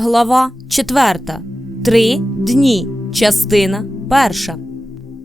Глава 4. Три дні. Частина перша.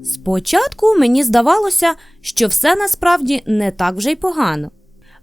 Спочатку мені здавалося, що все насправді не так вже й погано.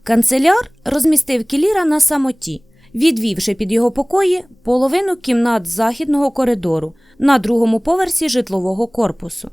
Канцеляр розмістив кіліра на самоті, відвівши під його покої половину кімнат західного коридору на другому поверсі житлового корпусу.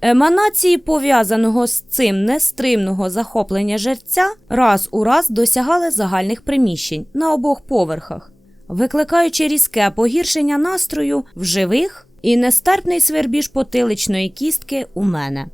Еманації, пов'язаного з цим нестримного захоплення жерця, раз у раз досягали загальних приміщень на обох поверхах, викликаючи різке погіршення настрою в живих і нестерпний свербіж потиличної кістки у мене.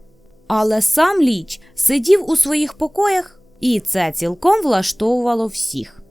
Але сам ліч сидів у своїх покоях, і це цілком влаштовувало всіх.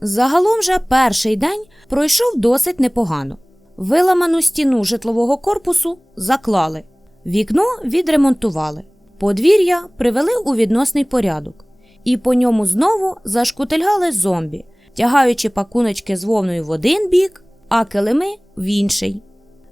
Загалом же перший день пройшов досить непогано. Виламану стіну житлового корпусу заклали. Вікно відремонтували, подвір'я привели у відносний порядок, і по ньому знову зашкутильгали зомбі, тягаючи пакуночки з вовною в один бік, а килими в інший.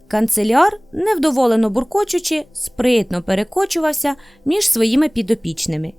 Канцеляр, невдоволено буркочучи, спритно перекочувався між своїми підопічними,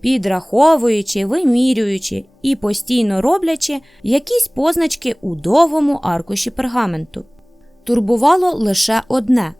підраховуючи, вимірюючи і постійно роблячи якісь позначки у довгому аркуші пергаменту. Турбувало лише одне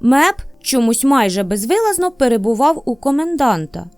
меп чомусь майже безвилазно перебував у коменданта,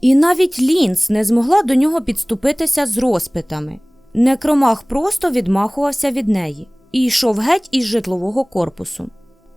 і навіть Лінц не змогла до нього підступитися з розпитами. Некромах просто відмахувався від неї і йшов геть із житлового корпусу.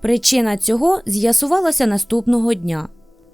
Причина цього з'ясувалася наступного дня.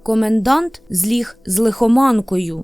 Комендант зліг з лихоманкою.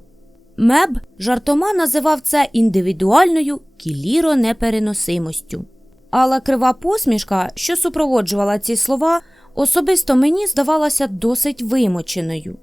Меб жартома називав це індивідуальною кіліро-непереносимостю. Але крива посмішка, що супроводжувала ці слова, особисто мені здавалася досить вимоченою.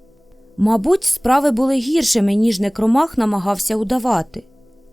Мабуть, справи були гіршими, ніж некромах намагався удавати.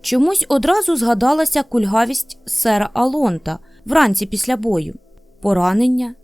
Чомусь одразу згадалася кульгавість сера Алонта вранці після бою, поранення.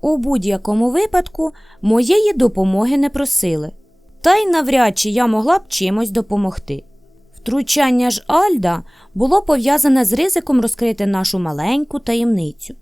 У будь-якому випадку моєї допомоги не просили, та й навряд чи я могла б чимось допомогти. Втручання ж Альда було пов'язане з ризиком розкрити нашу маленьку таємницю.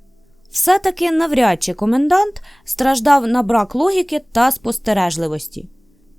Все-таки навряд чи комендант страждав на брак логіки та спостережливості.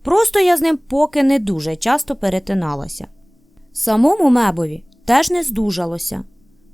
Просто я з ним поки не дуже часто перетиналася. Самому мебові теж не здужалося.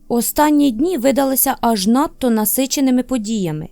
Останні дні видалися аж надто насиченими подіями,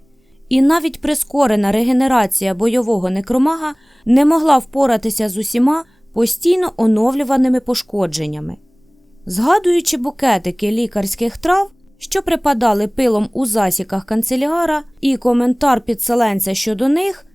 і навіть прискорена регенерація бойового некромага не могла впоратися з усіма постійно оновлюваними пошкодженнями. Згадуючи букетики лікарських трав, що припадали пилом у засіках канцеляра, і коментар підселенця щодо них,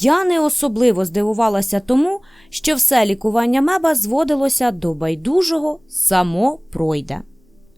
я не особливо здивувалася тому, що все лікування меба зводилося до байдужого само пройде.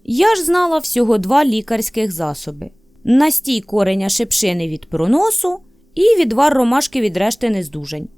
Я ж знала всього два лікарських засоби: настій кореня шипшини від проносу і відвар ромашки від решти нездужань.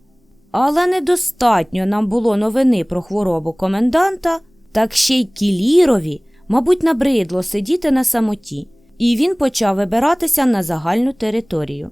Але недостатньо нам було новини про хворобу коменданта, так ще й кілірові, мабуть, набридло сидіти на самоті, і він почав вибиратися на загальну територію.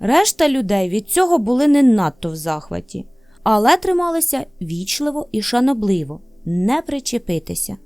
Решта людей від цього були не надто в захваті, але трималися вічливо і шанобливо, не причепитися.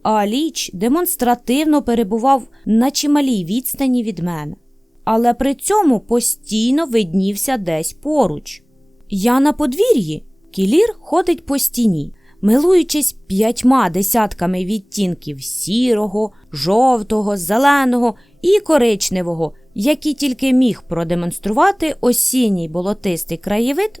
А ліч демонстративно перебував на чималій відстані від мене, але при цьому постійно виднівся десь поруч. Я на подвір'ї, кілір ходить по стіні, милуючись п'ятьма десятками відтінків сірого, жовтого, зеленого і коричневого, які тільки міг продемонструвати осінній болотистий краєвид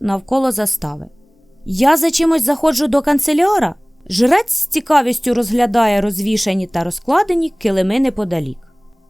навколо застави. Я за чимось заходжу до канцеляра. Жрець з цікавістю розглядає розвішані та розкладені килими неподалік.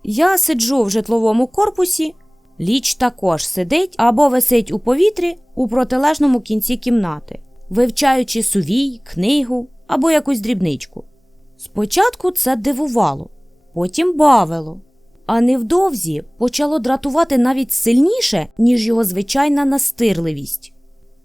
Я сиджу в житловому корпусі, ліч також сидить або висить у повітрі у протилежному кінці кімнати, вивчаючи сувій, книгу або якусь дрібничку. Спочатку це дивувало, потім бавило, а невдовзі почало дратувати навіть сильніше, ніж його звичайна настирливість.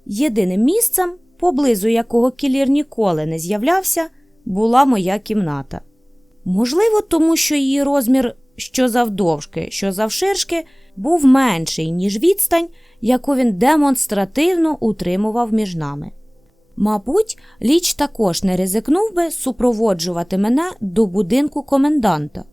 Єдиним місцем, поблизу якого кілір ніколи не з'являвся, була моя кімната. Можливо, тому що її розмір що завдовжки, що завширшки, був менший, ніж відстань, яку він демонстративно утримував між нами. Мабуть, ліч також не ризикнув би супроводжувати мене до будинку коменданта,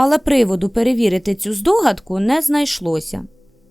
але приводу перевірити цю здогадку не знайшлося,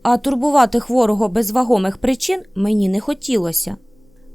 а турбувати хворого без вагомих причин мені не хотілося.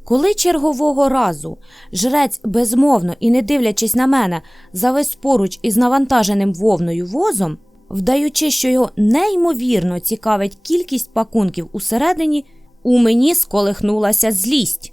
Коли чергового разу жрець безмовно і не дивлячись на мене, завис поруч із навантаженим вовною возом, вдаючи, що його неймовірно цікавить кількість пакунків усередині, у мені сколихнулася злість.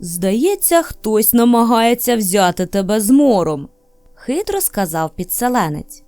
Здається, хтось намагається взяти тебе з мором, хитро сказав підселенець.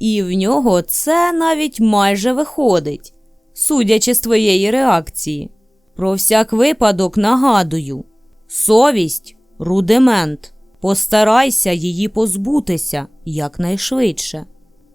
І в нього це навіть майже виходить, судячи з твоєї реакції. Про всяк випадок нагадую: совість рудимент. Постарайся її позбутися якнайшвидше.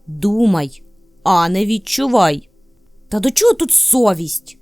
Думай, а не відчувай. Та до чого тут совість?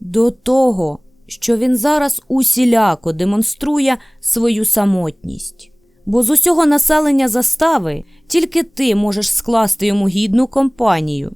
До того, що він зараз усіляко демонструє свою самотність. Бо з усього населення застави тільки ти можеш скласти йому гідну компанію.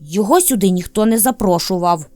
Його сюди ніхто не запрошував.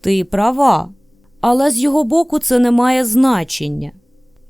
Ти права, але з його боку це не має значення.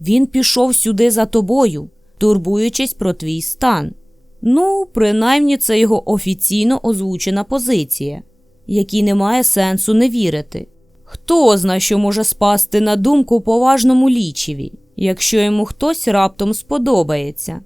Він пішов сюди за тобою, турбуючись про твій стан. Ну, принаймні, це його офіційно озвучена позиція, якій немає сенсу не вірити. Хто зна, що може спасти на думку поважному лічеві, якщо йому хтось раптом сподобається.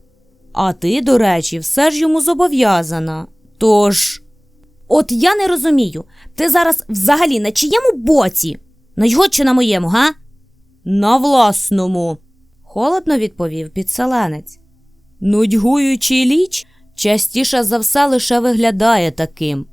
А ти, до речі, все ж йому зобов'язана. Тож. От я не розумію, ти зараз взагалі на чиєму боці? На його чи на моєму, га? На власному, холодно відповів підселенець. Нудьгуючий ліч частіше за все лише виглядає таким.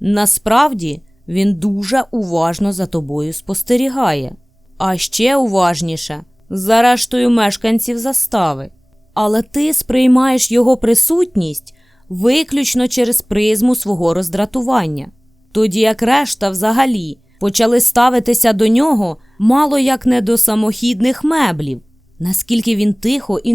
Насправді він дуже уважно за тобою спостерігає, а ще уважніше за рештою мешканців застави. Але ти сприймаєш його присутність виключно через призму свого роздратування, тоді як решта взагалі почали ставитися до нього мало як не до самохідних меблів, наскільки він тихо і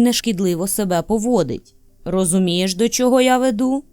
нешкідливо себе поводить. Розумієш, до чого я веду?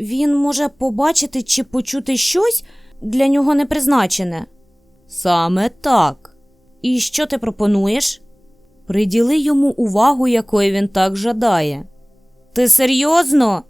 Він може побачити чи почути щось для нього не призначене. Саме так. І що ти пропонуєш? Приділи йому увагу, якої він так жадає. Ти серйозно?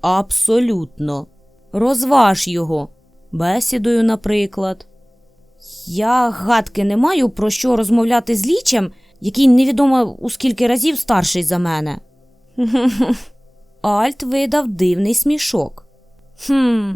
Абсолютно. Розваж його, бесідою, наприклад. Я гадки не маю про що розмовляти з лічем, який невідомо у скільки разів старший за мене. Альт видав дивний смішок. Хм,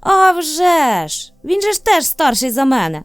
а вже ж, він же ж теж старший за мене.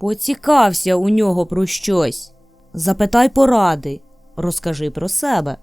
Поцікався у нього про щось. Запитай поради, розкажи про себе.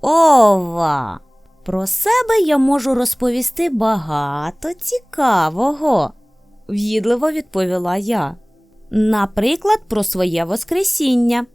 Ова! Про себе я можу розповісти багато цікавого, в'їдливо відповіла я. Наприклад, про своє Воскресіння.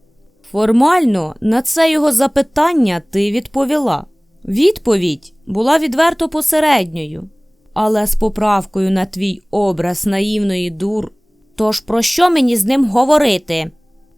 Формально на це його запитання ти відповіла. Відповідь була відверто посередньою, але з поправкою на твій образ наївної дур. Тож про що мені з ним говорити?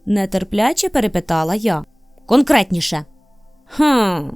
Нетерпляче перепитала я. Конкретніше. Хм.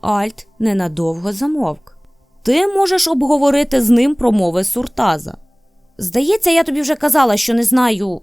Альт ненадовго замовк. Ти можеш обговорити з ним промови Суртаза. Здається, я тобі вже казала, що не знаю.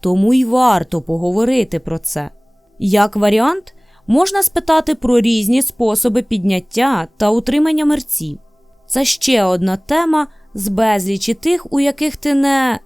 Тому й варто поговорити про це. Як варіант, можна спитати про різні способи підняття та утримання мерців. Це ще одна тема з безлічі тих, у яких ти не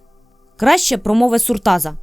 краще промови Суртаза,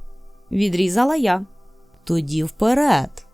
відрізала я. Тоді вперед.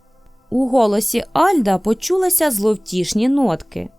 У голосі Альда почулися зловтішні нотки.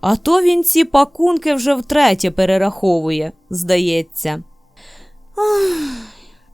А то він ці пакунки вже втретє перераховує, здається.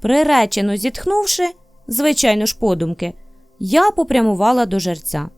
Приречено зітхнувши, звичайно ж подумки, я попрямувала до жерця.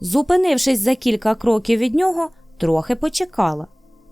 Зупинившись за кілька кроків від нього, трохи почекала.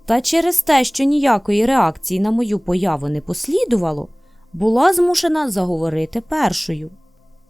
Та через те, що ніякої реакції на мою появу не послідувало, була змушена заговорити першою.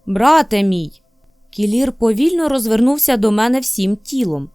Брате мій, Кілір повільно розвернувся до мене всім тілом.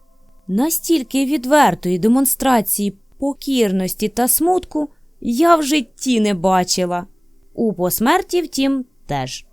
Настільки відвертої демонстрації покірності та смутку я в житті не бачила. У посмерті, втім, теж.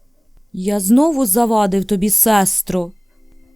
Я знову завадив тобі, сестро,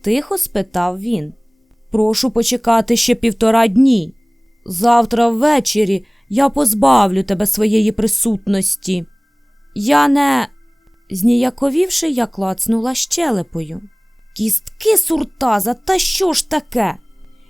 тихо спитав він. Прошу почекати ще півтора дні. Завтра ввечері я позбавлю тебе своєї присутності. Я не. Зніяковівши, я клацнула щелепою. Кістки суртаза, та що ж таке?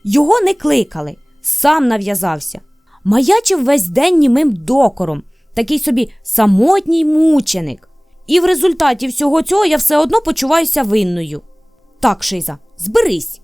Його не кликали, сам нав'язався. Маячив весь день німим докором, такий собі самотній мученик. І в результаті всього цього я все одно почуваюся винною. Так, Шиза, зберись.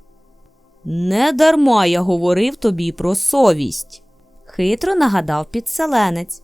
Не дарма я говорив тобі про совість, хитро нагадав підселенець.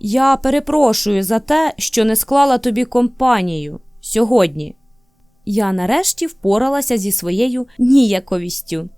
Я перепрошую за те, що не склала тобі компанію сьогодні. Я нарешті впоралася зі своєю ніяковістю.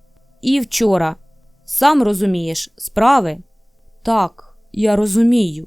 І вчора, сам розумієш, справи. Так, я розумію.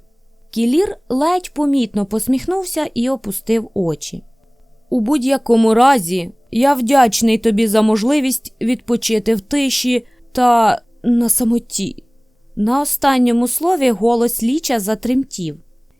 Кілір ледь помітно посміхнувся і опустив очі. У будь-якому разі, я вдячний тобі за можливість відпочити в тиші та на самоті. На останньому слові голос ліча затремтів.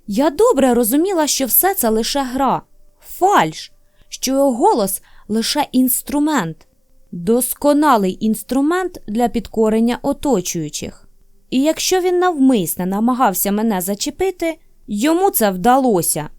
Я добре розуміла, що все це лише гра, фальш, що його голос лише інструмент, досконалий інструмент для підкорення оточуючих. І якщо він навмисне намагався мене зачепити, йому це вдалося.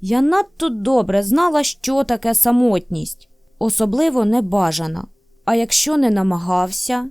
Я надто добре знала, що таке самотність, особливо небажана. А якщо не намагався,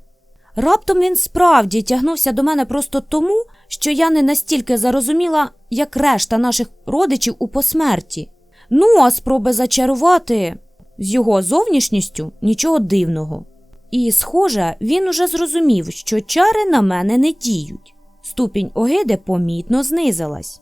раптом він справді тягнувся до мене просто тому, що я не настільки зарозуміла, як решта наших родичів у посмерті. Ну, а спроби зачарувати з його зовнішністю нічого дивного. І, схоже, він уже зрозумів, що чари на мене не діють. Ступінь огиди помітно знизилась.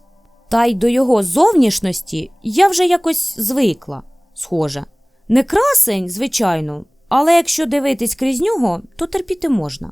Та й до його зовнішності я вже якось звикла, схоже. Не красень, звичайно, але якщо дивитись крізь нього, то терпіти можна.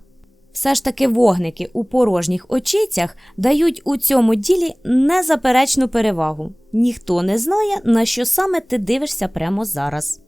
Все ж таки вогники у порожніх очицях дають у цьому ділі незаперечну перевагу. Ніхто не знає, на що саме ти дивишся прямо зараз.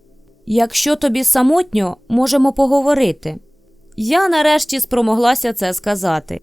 Якщо тобі самотньо, можемо поговорити. Я нарешті спромоглася це сказати.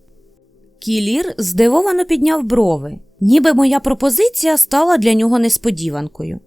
Кілір здивовано підняв брови, ніби моя пропозиція стала для нього несподіванкою.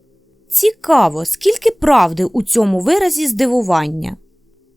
Цікаво, скільки правди у цьому виразі здивування.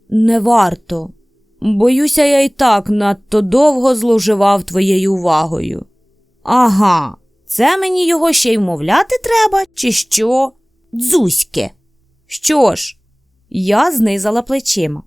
Не варто. Боюся, я і так надто довго зловживав твоєю увагою. Ага, це мені його ще й вмовляти треба, чи що? Дзуське. Що ж, я знизала плечима.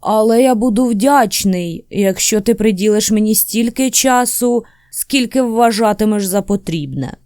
Але я буду вдячний, якщо ти приділиш мені стільки часу, скільки вважатимеш за потрібне.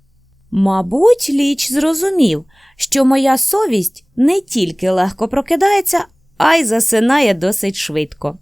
Мабуть, ліч зрозумів, що моя совість не тільки легко прокидається, а й засинає досить швидко.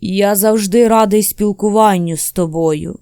Я завжди радий спілкуванню з тобою.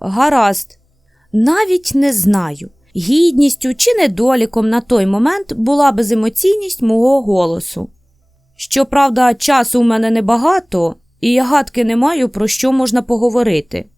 Гаразд, навіть не знаю, гідністю чи недоліком на той момент була беземоційність мого голосу. Щоправда, часу в мене небагато, і я гадки не маю, про що можна поговорити.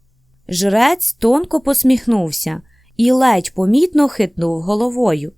Жрець тонко посміхнувся і ледь помітно хитнув головою.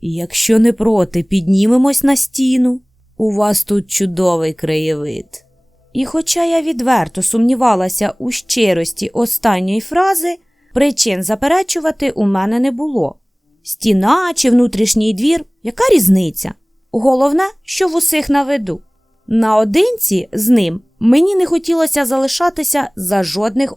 Якщо не проти, піднімемось на стіну. У вас тут чудовий краєвид. І хоча я відверто сумнівалася у щирості останньої фрази, причин заперечувати у мене не було. Стіна чи внутрішній двір, яка різниця? Головне, що в усіх на виду. Наодинці з ним мені не хотілося залишатися за жодних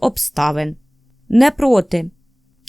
обставин. Не проти.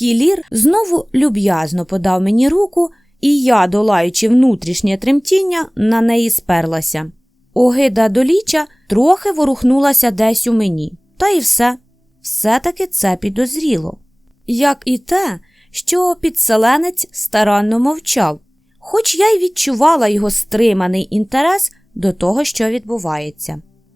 Кілір знову люб'язно подав мені руку, і я, долаючи внутрішнє тремтіння, на неї сперлася. Огида до ліча трохи ворухнулася десь у мені, та й все. Все-таки це підозріло. Як і те, що підселенець старанно мовчав, хоч я й відчувала його стриманий інтерес до того, що відбувається.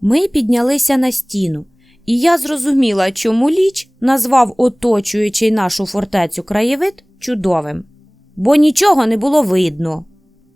Ми піднялися на стіну, і я зрозуміла, чому ліч назвав оточуючий нашу фортецю краєвид чудовим, бо нічого не було видно.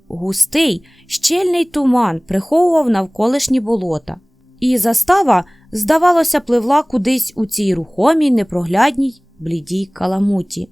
Густий, щільний туман приховував навколишні болота, і застава, здавалося, пливла кудись у цій рухомій, непроглядній, блідій каламуті.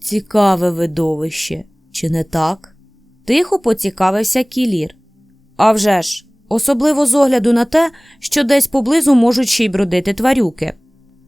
Цікаве видовище, чи не так? Тихо поцікавився кілір. «А вже ж, особливо з огляду на те, що десь поблизу можуть ще й бродити тварюки.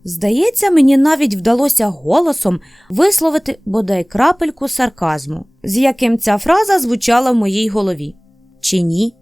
Здається, мені навіть вдалося голосом висловити бодай крапельку сарказму, з яким ця фраза звучала в моїй голові. Чи ні?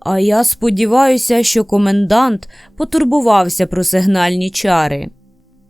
А я сподіваюся, що комендант потурбувався про сигнальні чари.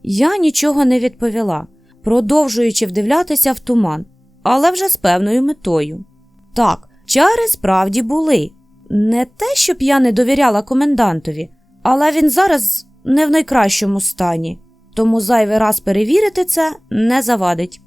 Я нічого не відповіла, продовжуючи вдивлятися в туман, але вже з певною метою. Так, чари справді були. Не те, щоб я не довіряла комендантові, але він зараз не в найкращому стані, тому зайвий раз перевірити це не завадить.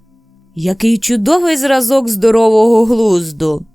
Який чудовий зразок здорового глузду.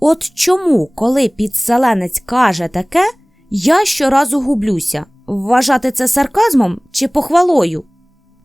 От чому, коли підселенець каже таке, я щоразу гублюся вважати це сарказмом чи похвалою?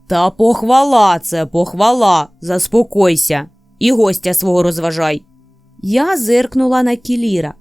Та похвала це, похвала, заспокойся, і гостя свого розважай. Я зиркнула на кіліра.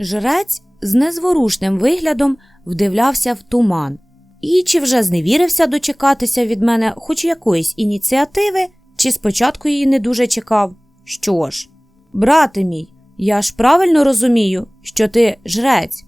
Жрець з незворушним виглядом вдивлявся в туман. І чи вже зневірився дочекатися від мене хоч якоїсь ініціативи, чи спочатку її не дуже чекав? Що ж, брате мій, я ж правильно розумію, що ти жрець.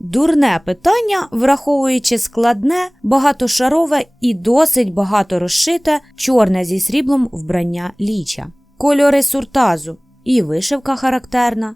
Дурне питання, враховуючи складне, багатошарове і досить багато розшите чорне зі сріблом вбрання ліча, кольори суртазу і вишивка характерна.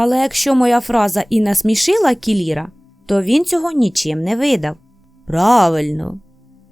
Але якщо моя фраза і насмішила кіліра, то він цього нічим не видав. Правильно,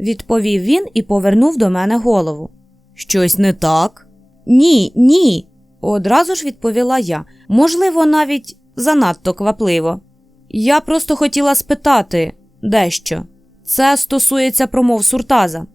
відповів він і повернув до мене голову. Щось не так? Ні, ні. Одразу ж відповіла я, можливо, навіть занадто квапливо. Я просто хотіла спитати дещо. Це стосується промов суртаза.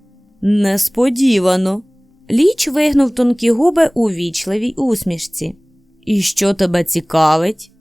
Несподівано. Ліч вигнув тонкі губи у вічливій усмішці. І що тебе цікавить?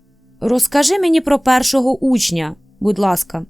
Розкажи мені про першого учня, будь ласка.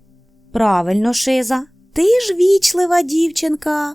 Правильно, Шиза, ти ж вічлива дівчинка.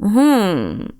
Гм.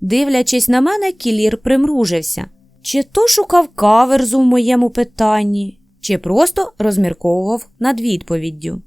Дивлячись на мене, кілір примружився. Чи то шукав каверзу в моєму питанні, чи просто розмірковував над відповіддю.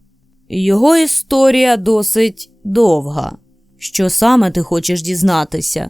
Його історія досить довга. Що саме ти хочеш дізнатися?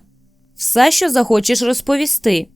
Все, що захочеш розповісти.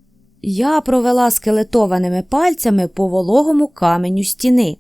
Я провела скелетованими пальцями по вологому каменю стіни.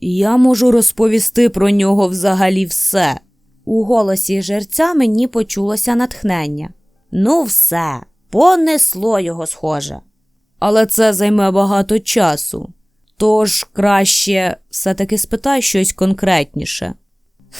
Я можу розповісти про нього взагалі все. У голосі жерця мені почулося натхнення. Ну, все, понесло його схоже. Але це займе багато часу. Тож краще все-таки спитай щось конкретніше.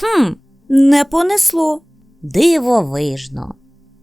Хм, не понесло. Дивовижно.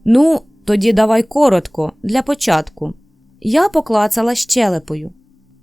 Ну, тоді давай коротко, для початку. Я поклацала щелепою.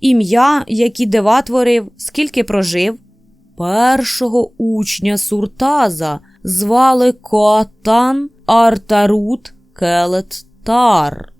Ім'я, які дива творив, скільки прожив. Першого учня Суртаза звали Коатан Артарут Келет Тар.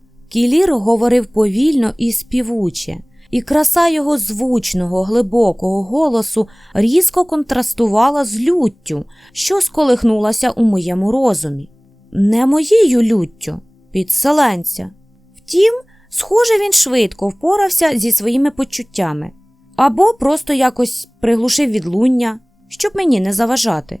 Кілір говорив повільно і співуче, і краса його звучного, глибокого голосу різко контрастувала з люттю, що сколихнулася у моєму розумі. Не моєю люттю, підселенця. Втім, схоже, він швидко впорався зі своїми почуттями або просто якось приглушив відлуння, щоб мені не заважати.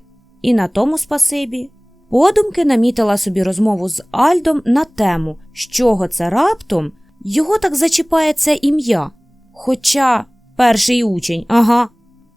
І на тому спасибі. Подумки намітила собі розмову з Альдом на тему, з чого це раптом його так зачіпає це ім'я. Хоча перший учень, ага.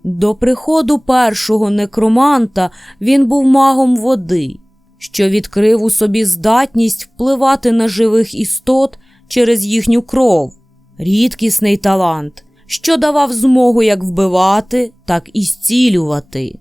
До приходу першого некроманта він був магом води, що відкрив у собі здатність впливати на живих істот через їхню кров, рідкісний талант, що давав змогу як вбивати, так і зцілювати.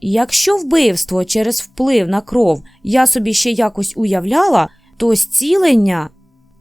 Якщо вбивство через вплив на кров я собі ще якось уявляла, то зцілення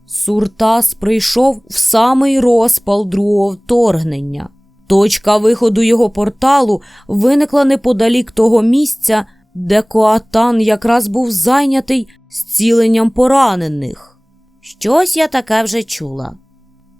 Суртас прийшов в самий розпал другого вторгнення. Точка виходу його порталу виникла неподалік того місця, де Коатан якраз був зайнятий зціленням поранених. Щось я таке вже чула.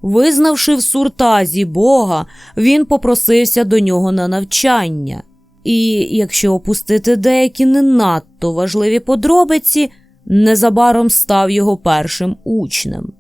Визнавши в суртазі Бога, він попросився до нього на навчання. І якщо опустити деякі не надто важливі подробиці, незабаром став його першим учнем.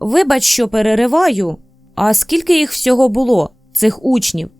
Вибач, що перериваю, а скільки їх всього було, цих учнів?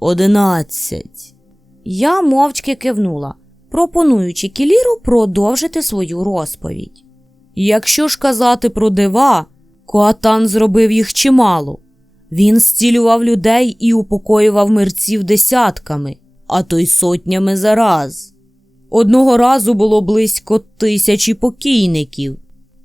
Одинадцять. Я мовчки кивнула, пропонуючи Кіліру продовжити свою розповідь. Якщо ж казати про дива, Коатан зробив їх чимало. Він зцілював людей і упокоював мерців десятками, а то й сотнями за раз. Одного разу було близько тисячі покійників.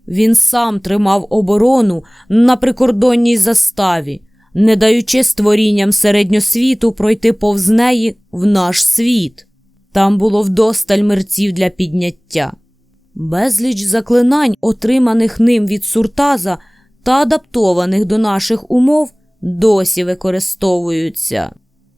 Він сам тримав оборону на прикордонній заставі, не даючи створінням середньосвіту пройти повз неї в наш світ. Там було вдосталь мерців для підняття. Безліч заклинань, отриманих ним від суртаза та адаптованих до наших умов, досі використовуються.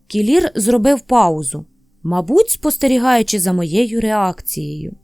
Кілір зробив паузу, мабуть, спостерігаючи за моєю реакцією.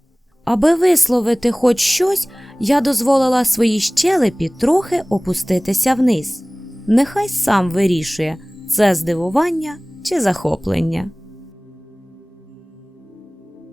Аби висловити хоч щось, я дозволила своїй щелепі трохи опуститися вниз. Нехай сам вирішує, це здивування чи захоплення.